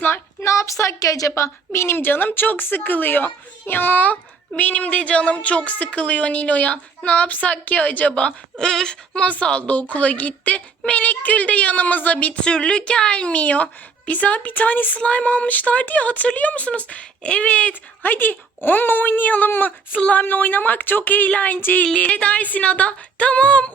kızlar ne yapsak ki acaba? Benim canım çok sıkılıyor. Ya benim de canım çok sıkılıyor Nilo'ya. Ne yapsak ki acaba? Öf masal da okula gitti. Melek Gül de yanımıza bir türlü gelmiyor. Bize bir tane slime almışlar diye hatırlıyor musunuz? Evet hadi onunla oynayalım mı? Slime'la oynamak çok eğlenceli. Ne dersin Ada? Tamam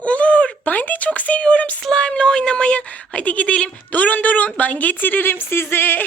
olur. Ben de çok seviyorum slime'la oynamayı. Hadi gidelim. Durun durun ben getiririm size.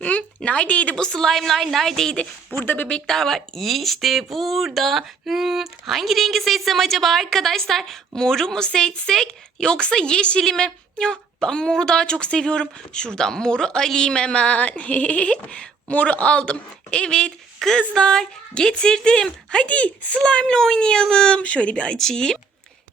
Neredeydi bu slime'lar neredeydi? Burada bebekler var. İşte burada. Hmm, hangi rengi seçsem acaba arkadaşlar? Moru mu seçsek yoksa yeşili mi? Ya ben moru daha çok seviyorum. Şuradan moru alayım hemen. moru aldım. Evet kızlar getirdim. Hadi slime'la oynayalım. Şöyle bir açayım.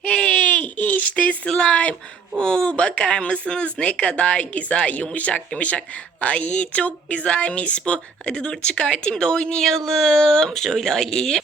Hey işte slime. Oo, bakar mısınız ne kadar güzel yumuşak yumuşak. Ay çok güzelmiş bu. Hadi dur çıkartayım da oynayalım. Şöyle alayım.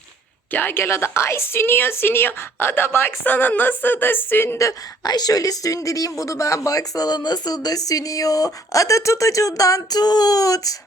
Gel gel ada. Ay sünüyor sünüyor. Ada baksana nasıl da sündü. Ay şöyle sündüreyim bunu ben baksana nasıl da sünüyor. Ada tut ucundan tut.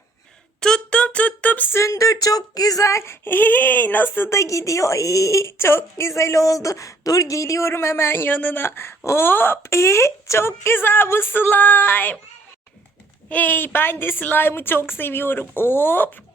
Tuttum tuttum sündür çok güzel. Hey, nasıl da gidiyor. Ay, çok güzel oldu. Dur geliyorum hemen yanına. Hop hey, çok güzel bu slime. Hey ben de slime'ı çok seviyorum. Hop.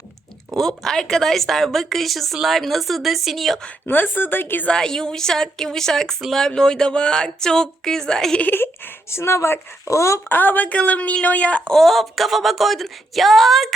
Hop arkadaşlar bakın şu slime nasıl da siniyor. Nasıl da güzel yumuşak yumuşak slime oynamak çok güzel. Şuna bak. Hop al bakalım Nilo'ya. Hop kafama koydun. Ya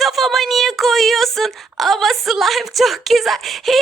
kafama niye koyuyorsun? Ama slime çok güzel.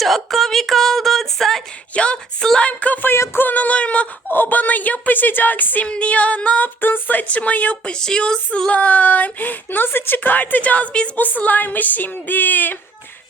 çok komik oldun sen. Ya slime kafaya konulur mu? O bana yapışacak şimdi ya. Ne yaptın saçıma yapışıyor slime. Nasıl çıkartacağız biz bu slime'ı şimdi?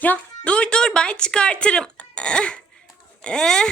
Ya dur dur ben çıkartırım. Eh, eh.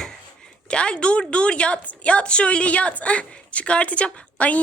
Gel dur dur yat yat şöyle yat. Eh, çıkartacağım. Ay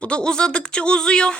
bu da uzadıkça uzuyor.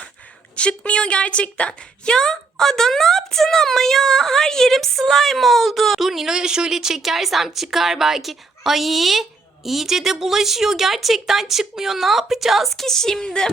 Çıkmıyor gerçekten. Ya Ada ne yaptın ama ya? Her yerim slime oldu. Dur Nilo'ya şöyle çekersem çıkar belki. Ay iyice de bulaşıyor. Gerçekten çıkmıyor. Ne yapacağız ki şimdi?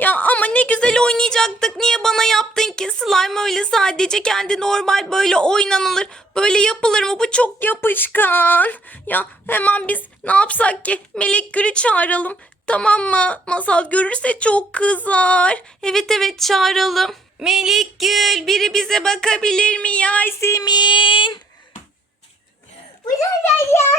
Ya ama ne güzel oynayacaktık. Niye bana yaptın ki? Slime öyle sadece kendi normal böyle oynanılır. Böyle yapılır mı? Bu çok yapışkan. Ya hemen biz ne yapsak ki? Melek Gül'ü çağıralım. Tamam mı? Masal görürse çok kızar. Evet evet çağıralım. Melek Gül biri bize bakabilir mi Yasemin?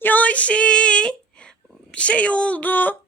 Ya şey şey oldu.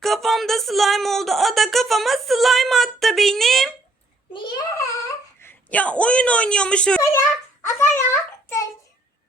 Kafamda slime oldu. Ada kafama slime attı benim. Niye? Ya oyun oynuyormuş öyle.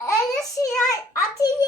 Öyle şey atayım.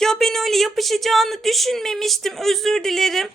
Ya ben öyle yapışacağını düşünmemiştim. Özür dilerim.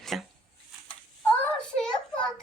Aa suya bak.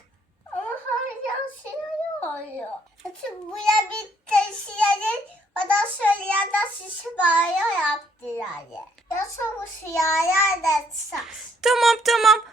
Ama hala suya oluyor. Çünkü buraya bir taşıyalım. Sonra yandan şişi banyo yaptılar. Yoksa bu suya da sas. Tamam tamam.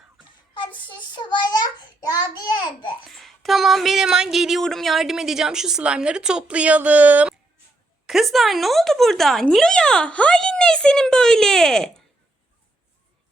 Hadi şişi bana yardım edin. Tamam ben hemen geliyorum yardım edeceğim. Şu slime'ları toplayalım. Kızlar ne oldu burada? Nilo'ya halin ne senin böyle?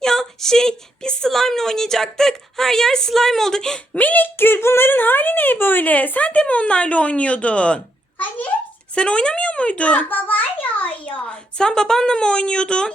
Ya şey biz slime'la oynayacaktık. Her yer slime oldu. Melek Gül bunların hali ne böyle? Sen de mi onlarla oynuyordun? Hayır. Sen oynamıyor muydun? Baba yağıyor. Sen babanla mı oynuyordun?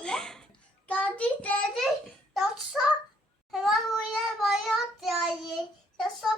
Daddy daddy. Yoksa hemen buraya bayat yani. Yoksa sas.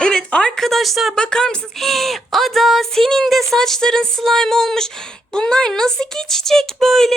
Evet arkadaşlar bakar mısınız? Hii, Ada senin de saçların slime olmuş. Bunlar nasıl geçecek böyle?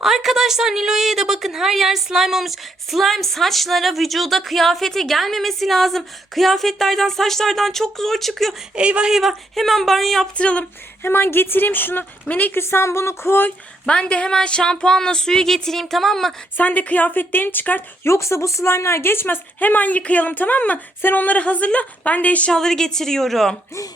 Arkadaşlar Nilo'ya da bakın her yer slime olmuş. Slime saçlara, vücuda, kıyafete gelmemesi lazım. Kıyafetlerden, saçlardan çok zor çıkıyor. Eyvah eyvah hemen banyo yaptıralım. Hemen getireyim şunu. Melekül sen bunu koy. Ben de hemen şampuanla suyu getireyim tamam mı? Sen de kıyafetlerini çıkart. Yoksa bu slime'lar geçmez. Hemen yıkayalım tamam mı? Sen onları hazırla. Ben de eşyaları getiriyorum.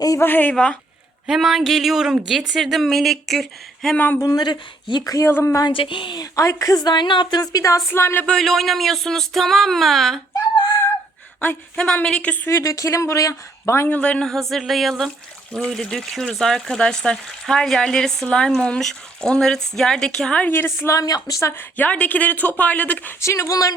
Eyvah eyvah. Hemen geliyorum. Getirdim Melek Gül. Hemen bunları yıkayalım bence. Ay kızlar ne yaptınız? Bir daha slime'la böyle oynamıyorsunuz tamam mı? Tamam. Ay hemen Melek Gül suyu dökelim buraya. Banyolarını hazırlayalım. Böyle döküyoruz arkadaşlar. Her yerleri slime olmuş. Onları yerdeki her yeri slime yapmışlar. Yerdekileri toparladık. Şimdi bunların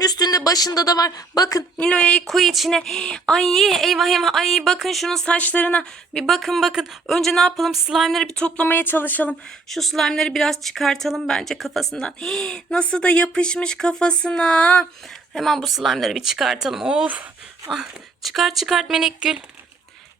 üstünde başında da var. Bakın Nilo'yu koy içine. Ay eyvah eyvah. Ay bakın şunun saçlarına. Bir bakın bakın. Önce ne yapalım? Slime'ları bir toplamaya çalışalım. Şu slime'ları biraz çıkartalım bence kafasından. Nasıl da yapışmış kafasına. Hemen bu slime'ları bir çıkartalım. Of. Ah, çıkart çıkart Melekgül.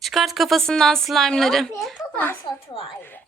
Çıkart kafasından slime'ları.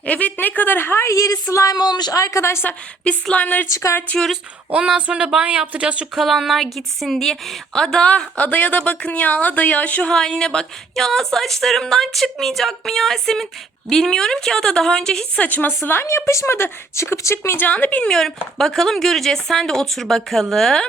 Evet ne kadar her yeri slime olmuş arkadaşlar. Biz slime'ları çıkartıyoruz. Ondan sonra da banyo yaptıracağız şu kalanlar gitsin diye. Ada, adaya da bakın ya adaya şu haline bak. Ya saçlarımdan çıkmayacak mı Yasemin? Bilmiyorum ki Ada daha önce hiç saçıma slime yapışmadı. Çıkıp çıkmayacağını bilmiyorum. Bakalım göreceğiz. Sen de otur bakalım.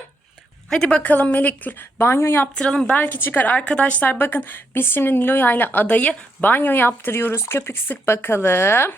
Hadi bakalım Melekgül banyo yaptıralım belki çıkar arkadaşlar bakın biz şimdi Niloya ile adayı banyo yaptırıyoruz köpük sık bakalım.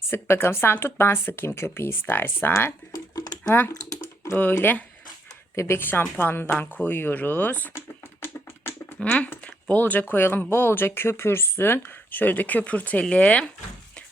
Sık bakalım sen tut ben sıkayım köpüğü istersen. Ha böyle bebek şampuanından koyuyoruz. Hı? Bolca koyalım bolca köpürsün. Şöyle de köpürtelim.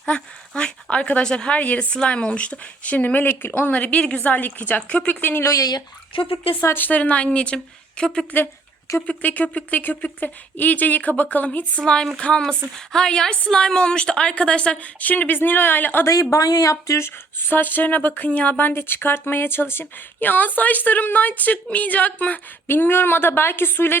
Heh, ay arkadaşlar her yeri slime olmuştu. Şimdi Melekgül onları bir güzel yıkayacak. Köpükle Niloya'yı. Köpükle saçlarını anneciğim. Köpükle. Köpükle köpükle köpükle. İyice yıka bakalım. Hiç slime kalmasın. Her yer slime olmuştu arkadaşlar. Şimdi biz Niloya ile adayı banyo yaptırıyoruz. Saçlarına bakın ya. Ben de çıkartmaya çalışayım. Ya saçlarımdan çıkmayacak mı? Bilmiyorum ada belki suyla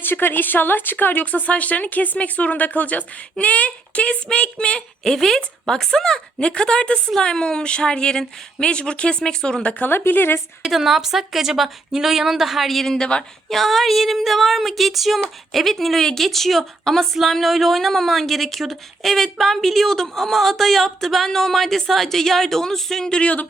çıkar. İnşallah çıkar. Yoksa saçlarını kesmek zorunda kalacağız. Ne? Kesmek mi? Evet. Baksana ne kadar da slime olmuş her yerin. Mecbur kesmek zorunda kalabiliriz. Bir de ne yapsak ki acaba? Niloya'nın da her yerinde var. Ya her yerimde var mı? Geçiyor mu? Evet Niloya geçiyor. Ama slime'la öyle oynamaman gerekiyordu. Evet ben biliyordum ama Ada yaptı. Ben normalde sadece yerde onu sündürüyordum.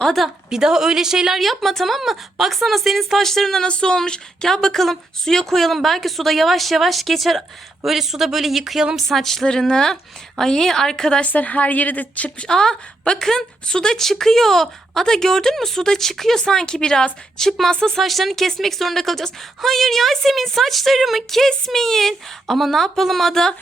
Ada bir daha öyle şeyler yapma tamam mı? Baksana senin saçlarına nasıl olmuş. Gel bakalım suya koyalım. Belki suda yavaş yavaş geçer. Böyle suda böyle yıkayalım saçlarını. Ay arkadaşlar her yeri de çıkmış. Aa bakın suda çıkıyor. Ada gördün mü suda çıkıyor sanki biraz. Çıkmazsa saçlarını kesmek zorunda kalacağız. Hayır Yasemin saçlarımı kesmeyin. Ama ne yapalım Ada?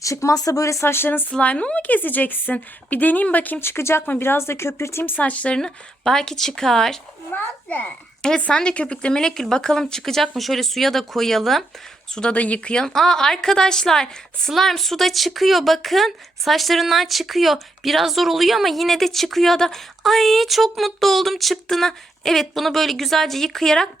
Çıkmazsa böyle saçların slime'la mı gezeceksin? Bir deneyeyim bakayım çıkacak mı? Biraz da köpürteyim saçlarını. Belki çıkar. Nerede? Evet sen de köpükle Melekgül bakalım çıkacak mı? Şöyle suya da koyalım. Suda da yıkayalım. Aa arkadaşlar slime suda çıkıyor bakın. Saçlarından çıkıyor. Biraz zor oluyor ama yine de çıkıyor da. Ay çok mutlu oldum çıktığına. Evet bunu böyle güzelce yıkayarak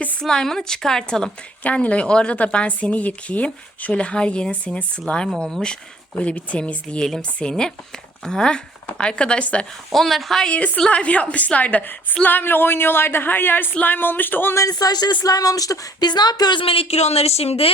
bir slime'ını çıkartalım. Gel Niloy o arada da ben seni yıkayayım. Şöyle her yerin senin slime olmuş. Böyle bir temizleyelim seni. Aha. Arkadaşlar onlar her yeri slime yapmışlardı. Slime ile oynuyorlardı. Her yer slime olmuştu. Onların saçları slime olmuştu. Biz ne yapıyoruz Melek Gül onları şimdi?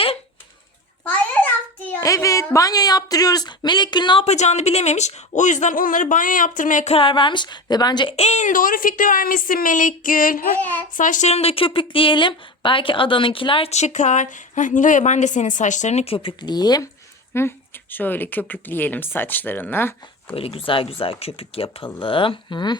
Banyo yaptırıyor. Evet banyo yaptırıyoruz. Melek Gül ne yapacağını bilememiş. O yüzden onları banyo yaptırmaya karar vermiş. Ve bence en doğru fikri vermişsin Melek Gül. Evet. Saçlarını da köpükleyelim. Belki Adan'ınkiler çıkar. Heh, Nilo'ya ben de senin saçlarını köpükleyeyim. Hı, şöyle köpükleyelim saçlarını. Böyle güzel güzel köpük yapalım. Hı.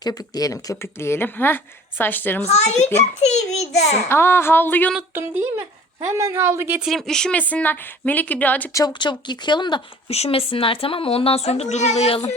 Köpükleyelim köpükleyelim. Heh, saçlarımızı Harika köpükleyelim. TV'de. Aa havluyu unuttum değil mi? Hemen havlu getireyim. Üşümesinler. Melek'i birazcık çabuk çabuk yıkayalım da üşümesinler tamam mı? Ondan sonra da durulayalım.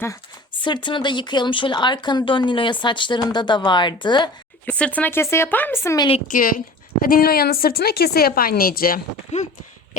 Heh, sırtını da yıkayalım. Şöyle arkanı dön Nilo'ya saçlarında da vardı. Sırtına kese yapar mısın Melekgül? Hadi Nilo'yanın sırtına kese yap anneciğim. Hı.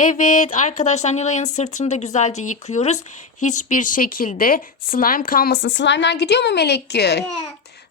Evet arkadaşlar Nilo'yanın sırtını da güzelce yıkıyoruz. Hiçbir şekilde slime kalmasın. Slime'lar gidiyor mu Melekgül? Evet.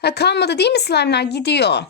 Ha, kalmadı değil mi slime'lar? Gidiyor.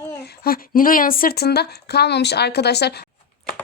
Evet. Hah, Nilo'yanın sırtında kalmamış arkadaşlar.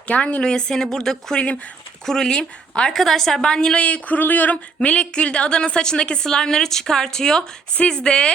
Gel Nilo'ya seni burada kurulayım. kurulayım. Arkadaşlar ben Nilo'yu kuruluyorum. Melek Gül de adanın saçındaki slime'ları çıkartıyor. Siz de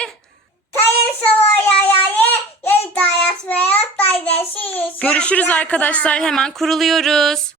taydeşi görüşürüz arkadaşlar. Hemen kuruluyoruz.